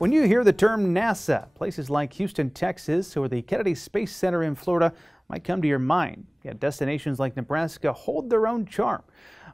When you hear the term NASA, places like Houston, Texas, or the Kennedy Space Center in Florida might come to your mind. Yet destinations like Nebraska hold their own charm.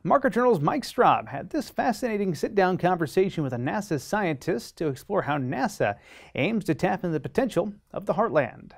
Market Journal's Mike Straub had this fascinating sit-down conversation with a NASA scientist to explore how NASA aims to tap into the potential of the heartland.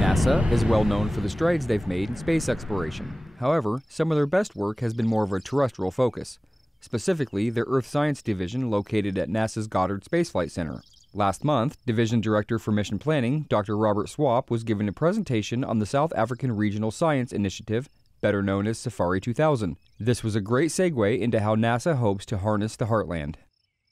NASA is well known for the strides they've made in space exploration. However, some of their best work has been more of a terrestrial focus specifically their Earth Science Division located at NASA's Goddard Space Flight Center. Last month, Division Director for Mission Planning, Dr. Robert Swap, was given a presentation on the South African Regional Science Initiative, better known as Safari 2000. This was a great segue into how NASA hopes to harness the heartland.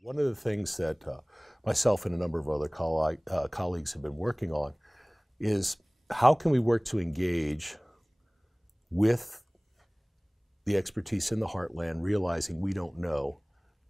One of the things that uh, myself and a number of other uh, colleagues have been working on is how can we work to engage with the expertise in the heartland, realizing we don't know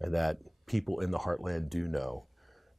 and that people in the heartland do know.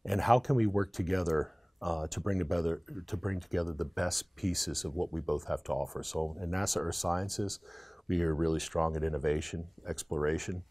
And how can we work together uh, to bring together to bring together the best pieces of what we both have to offer? So in NASA Earth Sciences, we are really strong at innovation, exploration,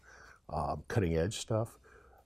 um, cutting edge stuff.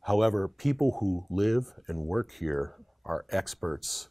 However, people who live and work here are experts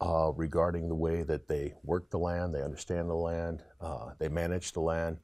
uh, regarding the way that they work the land, they understand the land, uh, they manage the land,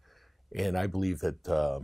and I believe that uh,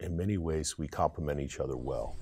in many ways we complement each other well.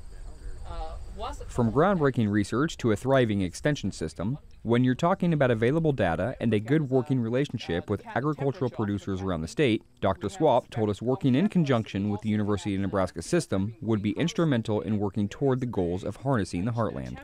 From groundbreaking research to a thriving extension system, when you're talking about available data and a good working relationship with agricultural producers around the state, Dr. Swap told us working in conjunction with the University of Nebraska system would be instrumental in working toward the goals of harnessing the heartland.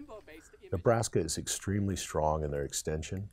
Nebraska is extremely strong in their extension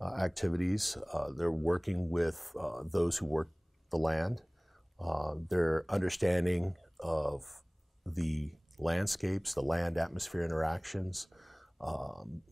uh, activities. Uh, they're working with uh, those who work the land uh, their understanding of the landscapes, the land atmosphere interactions. Um,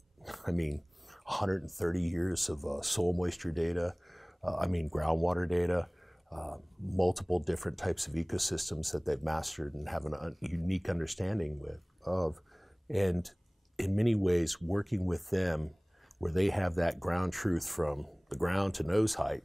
I mean, 130 years of uh, soil moisture data, uh, I mean, groundwater data, uh, multiple different types of ecosystems that they've mastered and have a unique understanding with, of. And in many ways, working with them where they have that ground truth from the ground to nose height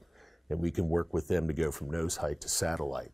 and we can work with them to go from nose height to satellite.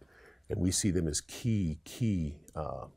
And we see them as key, key uh,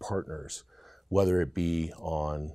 partners, whether it be on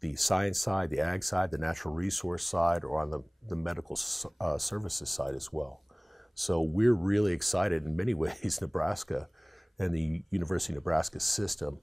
the science side, the ag side, the natural resource side, or on the, the medical uh, services side as well. So we're really excited in many ways, Nebraska and the University of Nebraska system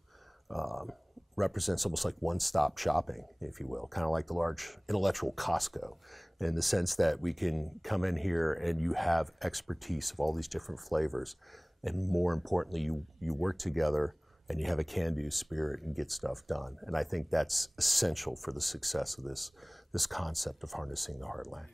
um, represents almost like one-stop shopping, if you will, kind of like the large intellectual Costco in the sense that we can come in here and you have expertise of all these different flavors. And more importantly, you, you work together and you have a can-do spirit and get stuff done. And I think that's essential for the success of this, this concept of harnessing the heartland.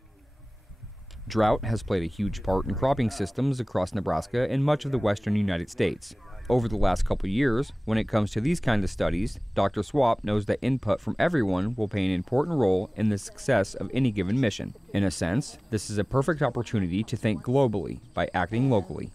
Drought has played a huge part in cropping systems across Nebraska and much of the western United States. Over the last couple years, when it comes to these kind of studies, Dr. Swap knows that input from everyone will play an important role in the success of any given mission. In a sense, this is a perfect opportunity to think globally by acting locally.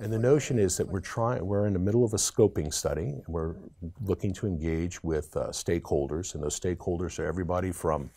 And the notion is that we're trying, we're in the middle of a scoping study, and we're looking to engage with uh, stakeholders, and those stakeholders are everybody from,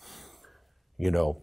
you know,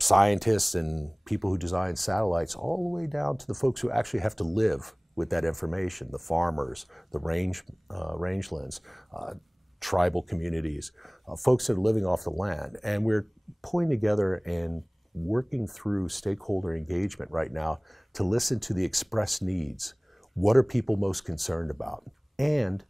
scientists and people who design satellites, all the way down to the folks who actually have to live with that information, the farmers, the range, uh, rangelands, uh, tribal communities, uh, folks that are living off the land. And we're pulling together and working through stakeholder engagement right now to listen to the express needs. What are people most concerned about? And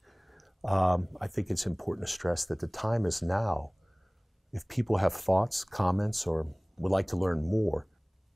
um, I think it's important to stress that the time is now. If people have thoughts, comments, or would like to learn more,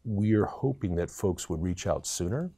we are hoping that folks would reach out sooner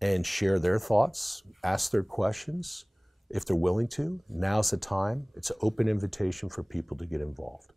and share their thoughts, ask their questions if they're willing to. Now's the time. It's an open invitation for people to get involved.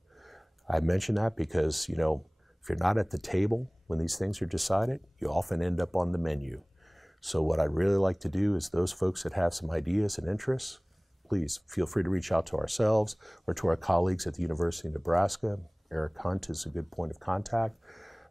I mention that because, you know, if you're not at the table when these things are decided, you often end up on the menu. So what I'd really like to do is those folks that have some ideas and interests, please feel free to reach out to ourselves or to our colleagues at the University of Nebraska. Eric Hunt is a good point of contact.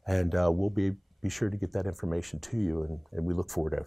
And uh, we'll be be sure to get that information to you, and, and we look forward to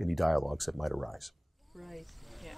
any dialogues that might arise. Right. Yeah.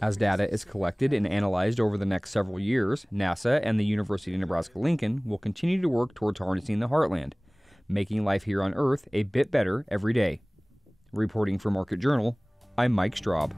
As data is collected and analyzed over the next several years, NASA and the University of Nebraska Lincoln will continue to work towards harnessing the heartland, making life here on Earth a bit better every day. Reporting for Market Journal, I'm Mike Straub.